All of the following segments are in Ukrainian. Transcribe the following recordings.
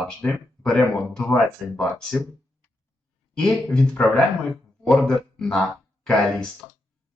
завжди беремо 20 баксів і відправляємо їх в ордер на Калісто.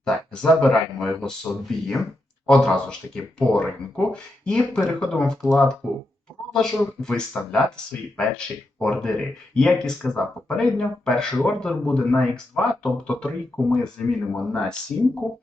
Так, забираємо його собі, одразу ж таки по ринку, і переходимо в вкладку продажу виставляти свої перші ордери. Як і сказав попередньо, перший ордер буде на X2, тобто трійку ми замінимо на сімку.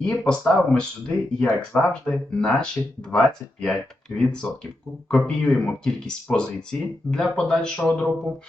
І поставимо сюди, як завжди, наші 25%. Копіюємо кількість позицій для подальшого дропу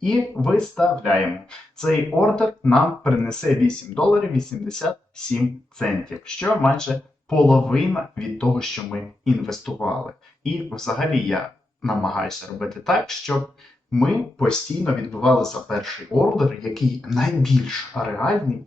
і виставляємо. Цей ордер нам принесе 8 доларів 87 центів, що майже половина від того, що ми інвестували. І взагалі я намагаюся робити так, щоб ми постійно відбивали за перший ордер, який найбільш реальний,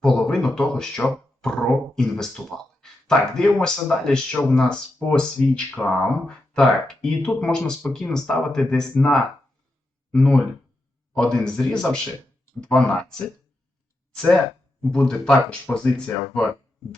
половину того, що проінвестували. Так, дивимося далі, що в нас по свічкам. Так, і тут можна спокійно ставити десь на 0,1 зрізавши 12. Це буде також позиція в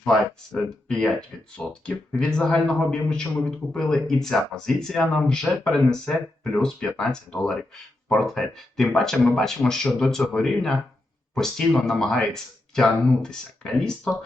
25% від загального об'єму, що ми відкупили, і ця позиція нам вже перенесе плюс 15 доларів в портфель. Тим паче, ми бачимо, що до цього рівня постійно намагається тягнутися калісто,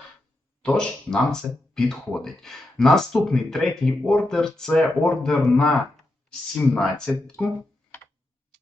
тож нам це підходить. Наступний третій ордер це ордер на 17.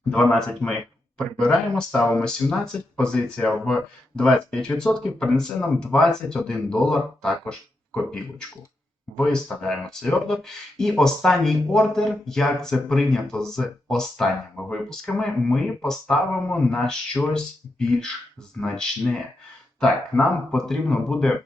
12 ми прибираємо, ставимо 17, позиція в 25%, принесе нам 21 долар також в копілочку. Виставляємо цей ордер. І останній ордер, як це прийнято з останніми випусками, ми поставимо на щось більш значне. Так, нам потрібно буде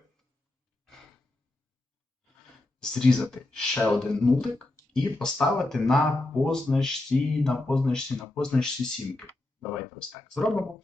зрізати ще один нулик і поставити на позначці, на позначці, на позначці сімки. Давайте ось так зробимо.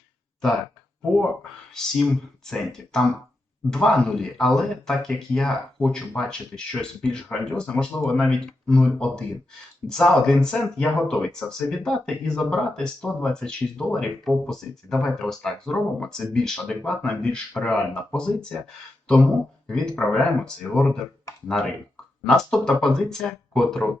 Так, по 7 центів. Там два нулі, але так як я хочу бачити щось більш грандіозне, можливо, навіть 0,1. За 1 цент я готовий це все віддати і забрати 126 доларів по позиції. Давайте ось так зробимо. Це більш адекватна, більш реальна позиція. Тому відправляємо цей ордер на ринок. Наступна позиція, котру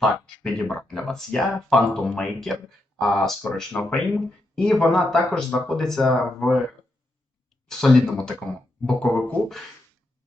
також підібрав для вас я, Phantom Maker, а скорочено FAME, і вона також знаходиться в солідному такому боковику,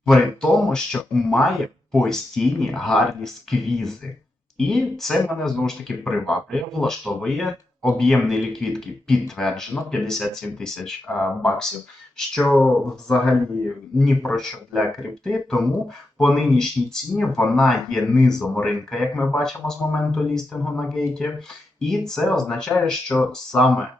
при тому, що має постійні гарні сквізи. І це мене знову ж таки приваблює, влаштовує. Об'ємний ліквідки підтверджено 57 тисяч баксів, що взагалі ні про що для крипти, тому по нинішній ціні вона є низом ринка, як ми бачимо з моменту лістингу на гейті. І це означає, що саме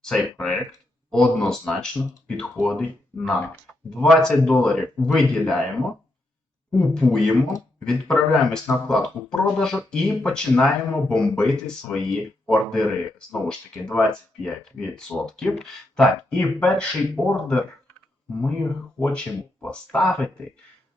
цей проект однозначно підходить нам. 20 доларів виділяємо, купуємо, відправляємось на вкладку продажу і починаємо бомбити свої ордери. Знову ж таки, 25%. Так, і перший ордер ми хочемо поставити,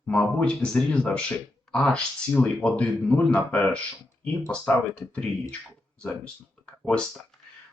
мабуть, зрізавши аж цілий 1-0 на першому, і поставити трієчку замість нулика. Ось так.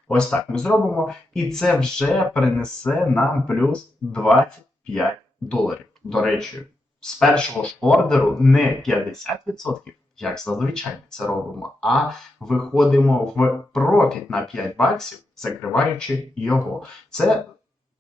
Ось так ми зробимо. І це вже принесе нам плюс 25 доларів. До речі, з першого ж ордеру не 50%, як зазвичай це робимо, а виходимо в профіт на 5 баксів, закриваючи його. Це,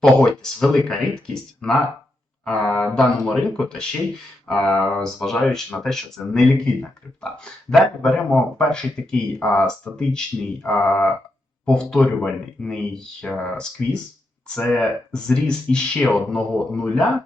погодьтесь, велика рідкість на а, даному ринку, та ще й а, зважаючи на те, що це не ліквідна крипта. Далі беремо перший такий а, статичний. А, повторювальний е, сквіз. Це зріз іще одного нуля,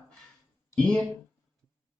і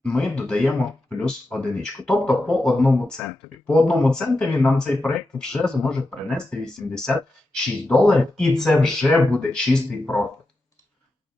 ми додаємо плюс одиничку. Тобто по одному центові. По одному центові нам цей проєкт вже зможе принести 86 доларів, і це вже буде чистий профіт.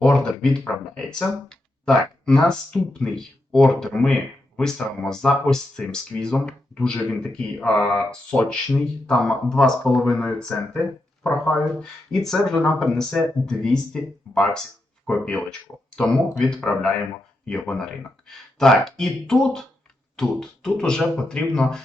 Ордер відправляється. Так, наступний ордер ми виставимо за ось цим сквізом. Дуже він такий а, сочний, там 2,5 центи прохають. І це вже нам принесе 200 баксів в копілочку. Тому відправляємо його на ринок. Так, і тут, тут, тут уже потрібно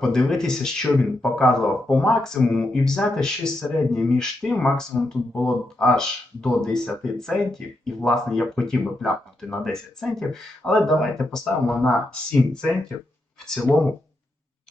подивитися, що він показував по максимуму, і взяти щось середнє між тим. Максимум тут було аж до 10 центів. І, власне, я б хотів би пляпнути на 10 центів. Але давайте поставимо на 7 центів. В цілому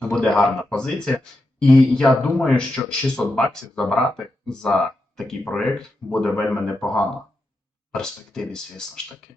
буде гарна позиція. І я думаю, що 600 баксів забрати за такий проєкт буде вельми непогано. В перспективі, звісно ж таки.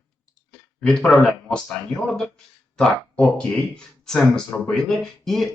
Відправляємо останній ордер. Так, окей, це ми зробили. І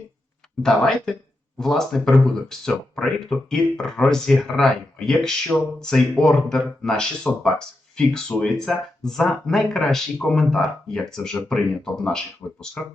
давайте, власне, прибуток з цього проєкту і розіграємо. Якщо цей ордер на 600 баксів фіксується за найкращий коментар, як це вже прийнято в наших випусках.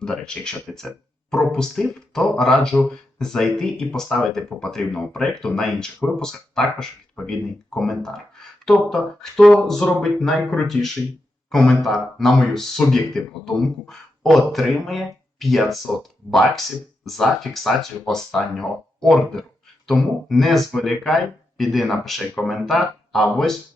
До речі, якщо ти це пропустив, то раджу зайти і поставити по потрібному проєкту на інших випусках також відповідний коментар. Тобто, хто зробить найкрутіший коментар, на мою суб'єктивну думку, отримає 500 баксів за фіксацію останнього ордеру. Тому не зволікай, піди напиши коментар, а ось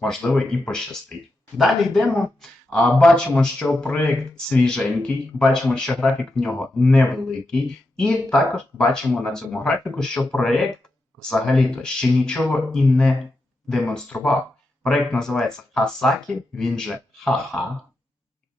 можливо і пощастить. Далі йдемо. Бачимо, що проєкт свіженький, бачимо, що графік в нього невеликий, і також бачимо на цьому графіку, що проєкт взагалі-то ще нічого і не демонстрував. Проєкт називається Хасакі, він же Ха-Ха.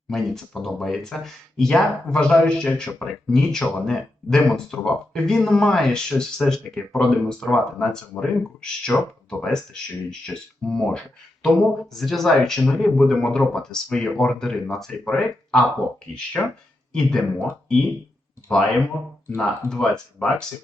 Мені це подобається. Я вважаю, що якщо проєкт нічого не демонстрував, він має щось все ж таки продемонструвати на цьому ринку, щоб довести, що він щось може. Тому, зрізаючи нулі, будемо дропати свої ордери на цей проєкт, а поки що ідемо і баємо на 20 баксів.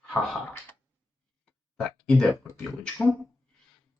Ха-ха. Так, іде в копілочку.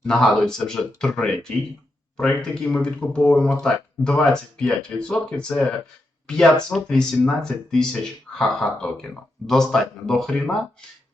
Нагадую, це вже третій проєкт, який ми відкуповуємо. Так, 25% це 518 тисяч ха-ха токенів. Достатньо до хріна.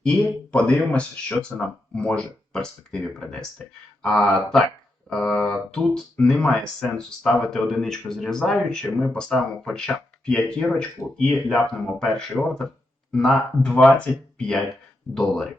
І подивимося, що це нам може в перспективі принести. А так, е, тут немає сенсу ставити одиничку зрізаючи. Ми поставимо хоча б п'ятірочку і ляпнемо перший ордер на 25 доларів.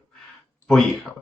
Поїхали.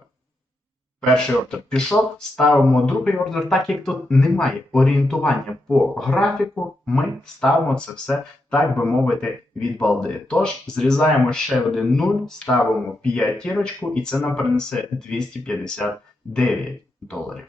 Перший ордер пішов, ставимо другий ордер. Так як тут немає орієнтування по графіку, ми ставимо це все, так би мовити, від балди. Тож, зрізаємо ще один 0, ставимо п'ятірочку, і це нам принесе 259 доларів.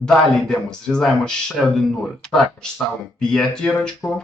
Далі йдемо, зрізаємо ще один 0, також ставимо п'ятірочку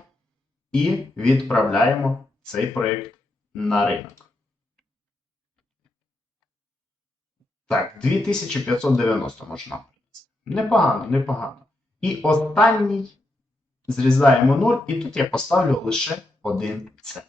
і відправляємо цей проєкт на ринок. Так, 2590 можна. Непогано, непогано. І останній зрізаємо 0, і тут я поставлю лише 1 цент.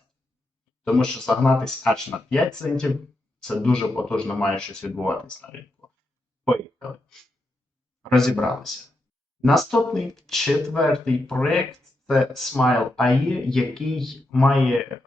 Тому що загнатись аж на 5 центів це дуже потужно має щось відбуватись на ринку. Поїхали. Розібралися. Наступний четвертий проєкт це Smile AI, який має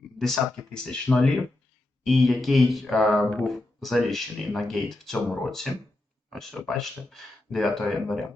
десятки тисяч нолів, і який е, був заліщений на гейт в цьому році. Ось ви бачите, 9 января.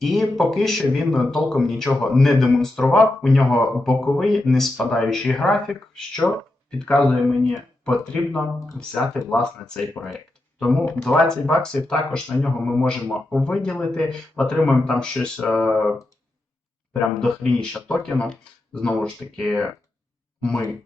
І поки що він толком нічого не демонстрував. У нього боковий неспадаючий графік, що підказує мені, потрібно взяти власне цей проєкт. Тому 20 баксів також на нього ми можемо виділити, отримаємо там щось е, прям дохрініше токену. Знову ж таки, ми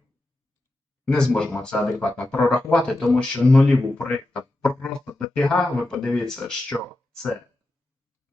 не зможемо це адекватно прорахувати, тому що нулів у проєкту просто дофіга. Ви подивіться, що це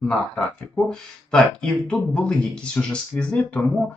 на графіку. Так, і тут були якісь уже сквізи, тому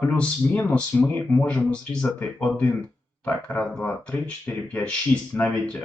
плюс-мінус ми можемо зрізати один. Так, раз, два, три, чотири, п'ять, шість. Навіть е,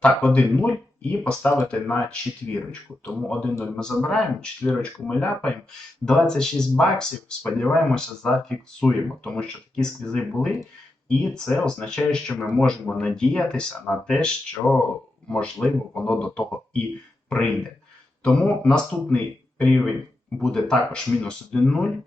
так, один нуль і поставити на четвірочку. Тому один нуль ми забираємо, четвірочку ми ляпаємо. 26 баксів, сподіваємося, зафіксуємо, тому що такі сквізи були. І це означає, що ми можемо надіятися на те, що можливо воно до того і прийде. Тому наступний рівень буде також мінус 1,0,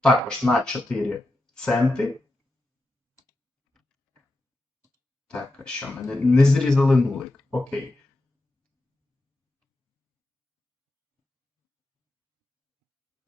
також на 4 центи. Так, а що ми не, не зрізали нулик. Окей.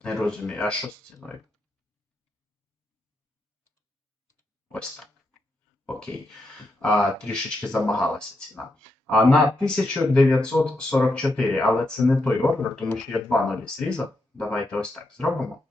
Не розумію, а що з ціною? Ось так. Окей. А, Трішечки замагалася ціна. А на 1944, але це не той ордер, тому що я два нулі зрізав. Давайте ось так зробимо.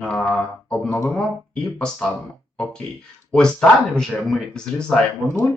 А, Обновимо і поставимо. Окей. Ось далі вже ми зрізаємо 0,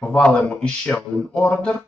валимо іще один ордер.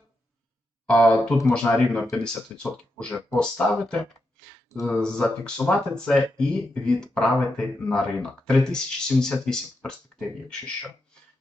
А, Тут можна рівно 50% вже поставити. Е, зафіксувати це і відправити на ринок. 3078 в перспективі, якщо що.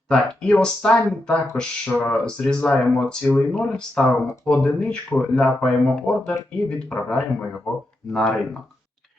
Так, і останній також е, зрізаємо цілий нуль, ставимо одиничку, ляпаємо ордер і відправляємо його на ринок.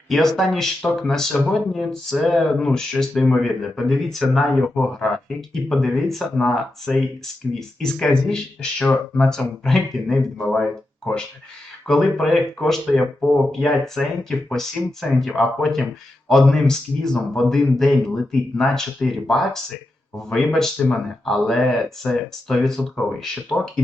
І останній щиток на сьогодні це ну, щось неймовірне. Подивіться на його графік і подивіться на цей сквіз. І скажіть, що на цьому проєкті не відмивають кошти. Коли проєкт коштує по 5 центів, по 7 центів, а потім одним сквізом в один день летить на 4 бакси. Вибачте мене, але це 100% щиток, і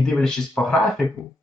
дивлячись по графіку,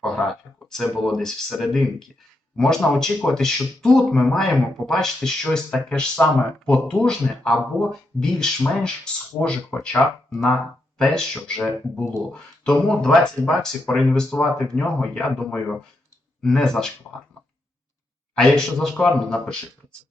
по графіку, це було десь всерединки. Можна очікувати, що тут ми маємо побачити щось таке ж саме потужне або більш-менш схоже хоча б на те, що вже було. Тому 20 баксів проінвестувати в нього, я думаю, не зашкварно. А якщо зашкварно, напиши про це.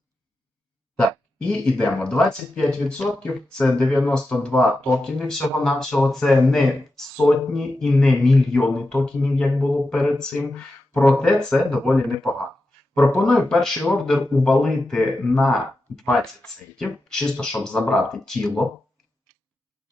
Так, і йдемо. 25% це 92 токени всього-навсього. Це не сотні і не мільйони токенів, як було перед цим. Проте це доволі непогано. Пропоную перший ордер увалити на 20 центів, чисто щоб забрати тіло.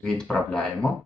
Відправляємо.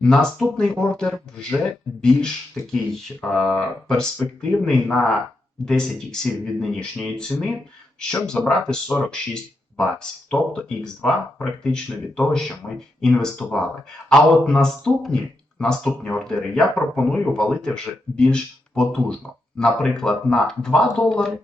Наступний ордер вже більш такий е, перспективний на 10 іксів від нинішньої ціни, щоб забрати 46 баксів. Тобто X2 практично від того, що ми інвестували. А от наступні, наступні ордери я пропоную валити вже більш потужно. Наприклад, на 2 долари.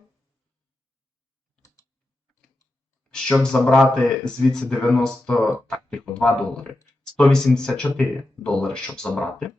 Щоб забрати звідси 90, так, тихо, 2 долари. 184 долари, щоб забрати.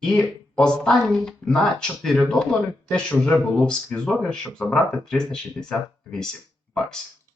І останній на 4 долари, те, що вже було в сквізові, щоб забрати 368 баксів.